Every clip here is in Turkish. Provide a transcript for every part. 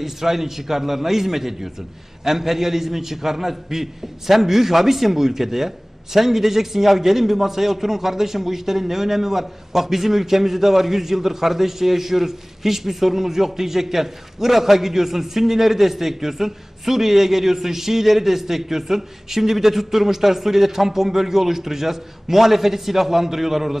İsrail'in çıkarlarına hizmet ediyorsun. Emperyalizmin çıkarına bir sen büyük abisin bu ülkede ya. Sen gideceksin ya gelin bir masaya oturun kardeşim bu işlerin ne önemi var? Bak bizim ülkemizde de var 100 yıldır kardeşçe yaşıyoruz. Hiçbir sorunumuz yok diyecekken Irak'a gidiyorsun Sünnileri destekliyorsun. Suriye'ye geliyorsun Şiileri destekliyorsun. Şimdi bir de tutturmuşlar Suriye'de tampon bölge oluşturacağız. Muhalefeti silahlandırıyorlar orada.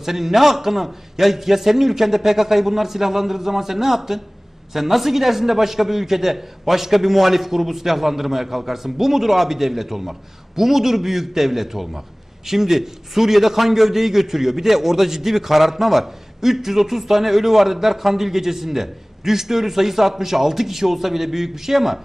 Senin ne hakkını ya, ya senin ülkende PKK'yı bunlar silahlandırdığı zaman sen ne yaptın? Sen nasıl gidersin de başka bir ülkede başka bir muhalif grubu silahlandırmaya kalkarsın? Bu mudur abi devlet olmak? Bu mudur büyük devlet olmak? Şimdi Suriye'de kan gövdeyi götürüyor. Bir de orada ciddi bir karartma var. 330 tane ölü var dediler Kandil gecesinde. Düştü ölü sayısı 66 kişi olsa bile büyük bir şey ama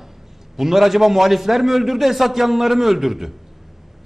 bunlar acaba muhalifler mi öldürdü, Esad yanlıları mı öldürdü?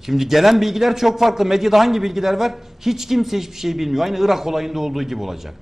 Şimdi gelen bilgiler çok farklı. Medyada hangi bilgiler var? Hiç kimse hiçbir şey bilmiyor. Aynı Irak olayında olduğu gibi olacak.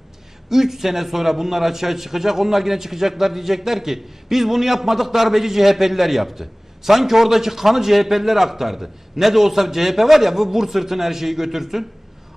3 sene sonra bunlar açığa çıkacak. Onlar yine çıkacaklar diyecekler ki biz bunu yapmadık darbeci CHP'liler yaptı. Sanki oradaki kanı CHP'liler aktardı. Ne de olsa CHP var ya bu vur sırtına her şeyi götürsün.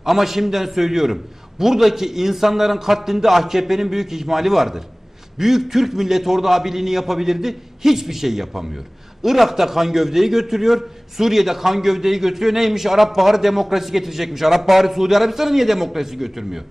Ama şimdiden söylüyorum. Buradaki insanların katlinde AKP'nin büyük ihmali vardır. Büyük Türk milleti orada abiliğini yapabilirdi. Hiçbir şey yapamıyor. Irak'ta kan gövdeyi götürüyor. Suriye'de kan gövdeyi götürüyor. Neymiş? Arap Baharı demokrasi getirecekmiş. Arap Baharı Suudi Arabistan'a niye demokrasi götürmüyor?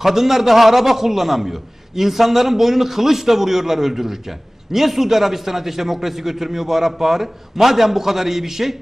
Kadınlar daha araba kullanamıyor. İnsanların boynunu kılıçla vuruyorlar öldürürken. Niye Suudi Arabistan ateş demokrasi götürmüyor bu Arap Baharı? Madem bu kadar iyi bir şey.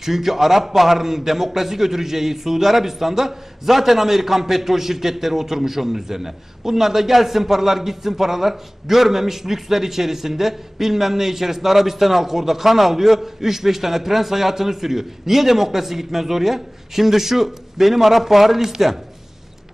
Çünkü Arap Baharı'nın demokrasi götüreceği Suudi Arabistan'da zaten Amerikan petrol şirketleri oturmuş onun üzerine. Bunlar da gelsin paralar gitsin paralar görmemiş lüksler içerisinde bilmem ne içerisinde Arabistan halkı orada kan alıyor 3-5 tane prens hayatını sürüyor. Niye demokrasi gitmez oraya? Şimdi şu benim Arap Baharı listem.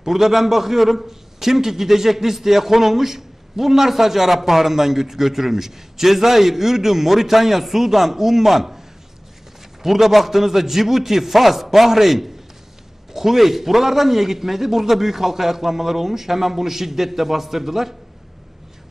Burada ben bakıyorum kim ki gidecek listeye konulmuş bunlar sadece Arap Baharı'ndan götürülmüş. Cezayir, Ürdün, Moritanya, Sudan, Umman burada baktığınızda Cibuti, Fas, Bahreyn, Kuveyt buralarda niye gitmedi? Burada büyük halk ayaklanmalar olmuş. Hemen bunu şiddetle bastırdılar.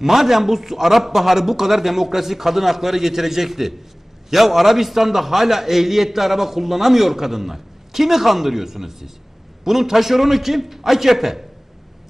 Madem bu Arap Baharı bu kadar demokrasi kadın hakları getirecekti. Ya Arabistan'da hala ehliyetli araba kullanamıyor kadınlar. Kimi kandırıyorsunuz siz? Bunun taşeronu kim? AKP.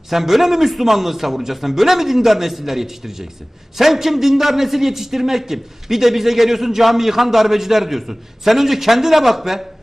Sen böyle mi Müslümanlığı savunacaksın? Böyle mi dindar nesiller yetiştireceksin? Sen kim dindar nesil yetiştirmek kim? Bir de bize geliyorsun cami yıkan darbeciler diyorsun. Sen önce kendine bak be.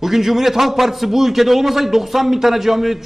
Bugün Cumhuriyet Halk Partisi bu ülkede olmasaydı 90 bin tane cami,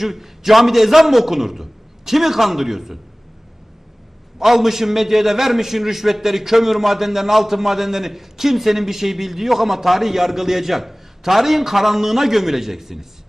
camide ezan mı okunurdu? Kimi kandırıyorsun? Almışın medyada vermişin rüşvetleri, kömür madenlerini, altın madenlerini. Kimsenin bir şey bildiği yok ama tarih yargılayacak. Tarihin karanlığına gömüleceksiniz.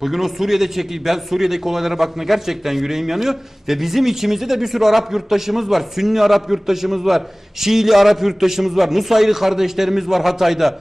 Bugün o Suriye'de çekil, ben Suriye'deki olaylara baktığımda gerçekten yüreğim yanıyor. Ve bizim içimizde de bir sürü Arap yurttaşımız var. Sünni Arap yurttaşımız var. Şiili Arap yurttaşımız var. Nusayri kardeşlerimiz var Hatay'da.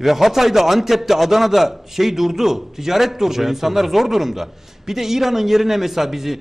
Ve Hatay'da, Antep'te, Adana'da şey durdu. Ticaret durdu. Ticaret İnsanlar durdu. zor durumda. Bir de İran'ın yerine mesela bizi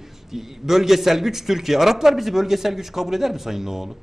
bölgesel güç Türkiye. Araplar bizi bölgesel güç kabul eder mi Sayın Noğlu?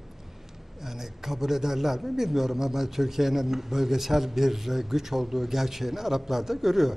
Yani kabul ederler mi bilmiyorum ama Türkiye'nin bölgesel bir güç olduğu gerçeğini Araplar da görüyor.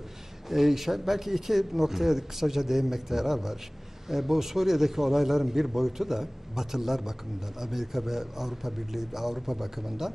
Şey, belki iki noktaya kısaca değinmekte yarar var. Ee, bu Suriye'deki olayların bir boyutu da Batılılar bakımından, Amerika ve Avrupa Birliği ve Avrupa bakımından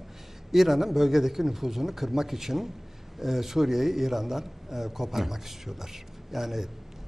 İran'ın bölgedeki nüfuzunu kırmak için e, Suriye'yi İran'dan e, koparmak istiyorlar. Yani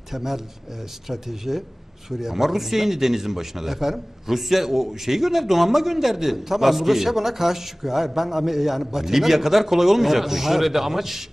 temel e, strateji Suriye Ama Rusya indi denizin başına da. Efendim? Rusya o şeyi gönderdi, donanma gönderdi. Tamam. Rusya buna karşı çıkıyor. Hayır, ben yani Batı'nın Libya kadar kolay olmayacak Evet. Suriye'de amaç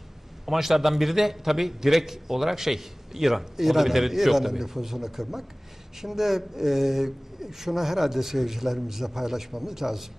amaçlardan biri de tabii direkt olarak şey İran. İran'ın tabii. nüfuzunu kırmak. Şimdi e, şunu herhalde seyircilerimizle paylaşmamız lazım.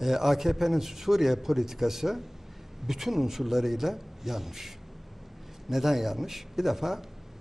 E, AKP'nin Suriye politikası bütün unsurlarıyla yanlış. Neden yanlış? Bir defa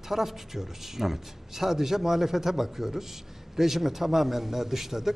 taraf tutuyoruz. Evet. Sadece muhalefete bakıyoruz. Rejimi tamamen dışladık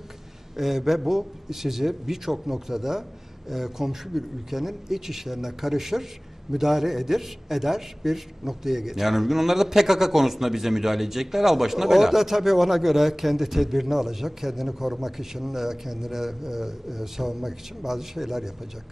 E, ve bu sizi birçok noktada e, komşu bir ülkenin iç işlerine karışır, müdahale edir, eder bir noktaya getirir. Yani bugün onlar da PKK konusunda bize müdahale edecekler. Al başına bela. O da tabii ona göre kendi tedbirini alacak, kendini korumak için, e, kendini e, e, savunmak için bazı şeyler yapacak.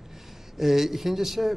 İkincisi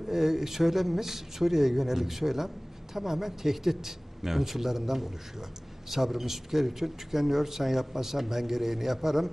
söylemimiz, Suriye'ye yönelik söylem tamamen tehdit Evet. unsurlarından oluşuyor. Sabrımız tükeniyor, tükeniyor, sen yapmazsan ben gereğini yaparım.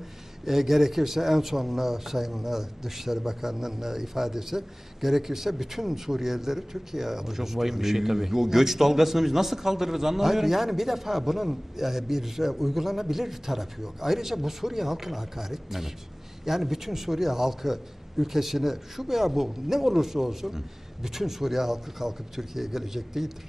E, gerekirse en son Sayın Dışişleri Bakanı'nın e, ifadesi, gerekirse bütün Suriyelileri Türkiye'ye Bu alırız. çok vahim bir şey tabii. O göç dalgasını biz nasıl kaldırırız anlamıyorum. Hayır, yani bir defa bunun e, bir e, uygulanabilir tarafı yok. Ayrıca bu Suriye halkına hakarettir. Evet. Yani bütün Suriye halkı ülkesini şu veya bu ne olursa olsun bütün Suriye halkı kalkıp Türkiye'ye gelecek değildir.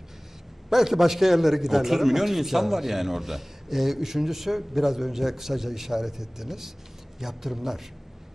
Belki başka yerlere giderler 30 ama milyon insan var gelecek. yani orada. Ee, üçüncüsü biraz önce kısaca işaret ettiniz. Yaptırımlar.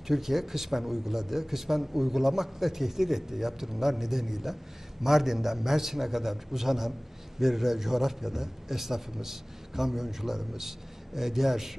Türkiye kısmen uyguladı, kısmen uygulamakla tehdit etti yaptırımlar nedeniyle. Mardin'den Mersin'e kadar uzanan bir e, coğrafyada esnafımız, kamyoncularımız, e, diğer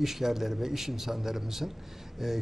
e, iş yerleri ve iş insanlarımızın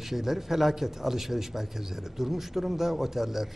şeyleri felaket. Alışveriş merkezleri durmuş durumda, oteller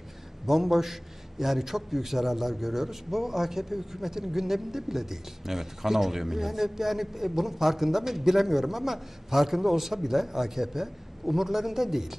bomboş. Yani çok büyük zararlar görüyoruz. Bu AKP hükümetinin gündeminde bile değil. Evet kana Hiç- oluyor millet. Yani, yani e, bunun farkında mı bilemiyorum ama farkında olsa bile AKP umurlarında değil.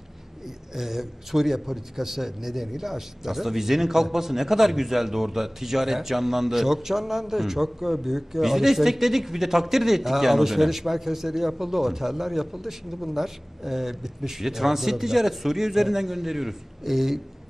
E, Suriye politikası nedeniyle açtıkları. Aslında vizenin kalkması ne kadar güzeldi orada. Ticaret canlandı. çok canlandı, çok e, büyük e, Bizi alışveriş- destekledik bir de takdir de ettik Ha, yani alışveriş merkezleri yapıldı, oteller yapıldı. Şimdi bunlar e, bitmiş. Bir de e, transit durumda. ticaret Suriye üzerinden gönderiyoruz. E,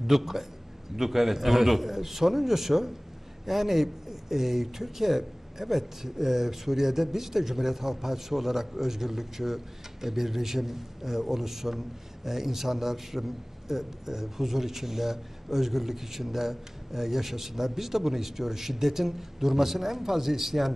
Duk. Duk evet durdu. E, Sonuncusu yani e, Türkiye evet e, Suriye'de biz de Cumhuriyet Halk Partisi olarak özgürlükçü e, bir rejim e, oluşsun. E, insanlar e, e, huzur içinde, özgürlük içinde e, yaşasınlar. Biz de bunu istiyoruz. Şiddetin durmasını en fazla isteyen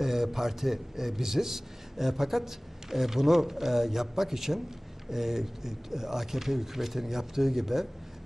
e, parti e, biziz. E, fakat e, bunu e, yapmak için e, e, AKP hükümetinin yaptığı gibi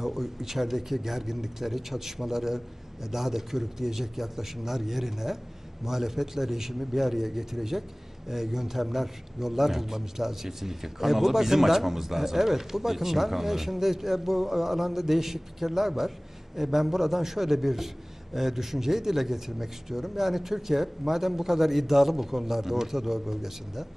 o içerideki gerginlikleri, çatışmaları e, daha da körükleyecek yaklaşımlar yerine muhalefetle rejimi bir araya getirecek e, yöntemler, yollar Evet, bulmamız lazım. Kesinlikle. E, Kanalı bizim açmamız e, lazım. Evet, bu bakımdan e, şimdi e, bu alanda değişik fikirler var. E, Ben buradan şöyle bir e, düşünceyi dile getirmek istiyorum. Yani Türkiye madem bu kadar iddialı bu konularda Orta Doğu bölgesinde,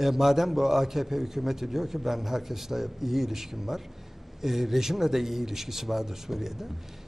e, madem bu AKP hükümeti diyor ki ben herkesle iyi ilişkim var, rejimle de iyi ilişkisi vardı Suriye'de.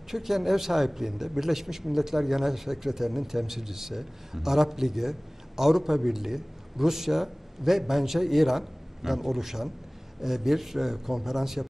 Türkiye'nin ev sahipliğinde Birleşmiş Milletler Genel Sekreterinin temsilcisi, Arap Ligi, Avrupa Birliği, Rusya ve bence İran'dan oluşan e, bir e, konferans yap